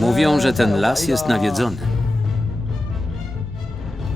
Mówią, że ten las jest nawiedzony.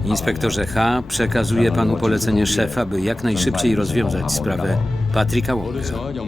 Inspektorze H. przekazuje panu polecenie szefa, by jak najszybciej rozwiązać sprawę Patryka Wonga.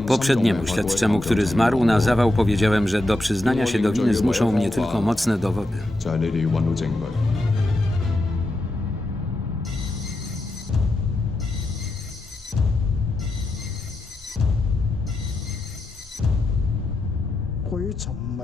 Poprzedniemu śledczemu, który zmarł na zawał, powiedziałem, że do przyznania się do winy zmuszą mnie tylko mocne dowody.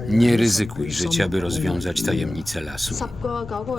Nie ryzykuj życia, by rozwiązać tajemnicę lasu.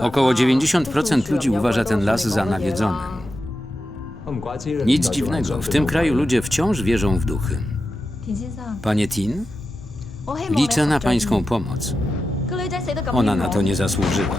Około Około 90% ludzi uważa ten las za nawiedzony. Nic dziwnego, w tym kraju ludzie wciąż wierzą w duchy. Panie Tin, liczę na pańską pomoc. Ona na to nie zasłużyła.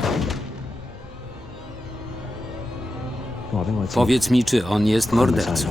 Powiedz mi, czy on jest mordercą.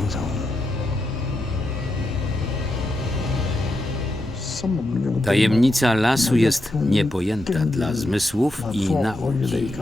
Tajemnica lasu jest niepojęta dla zmysłów i nauki.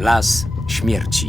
Las śmierci.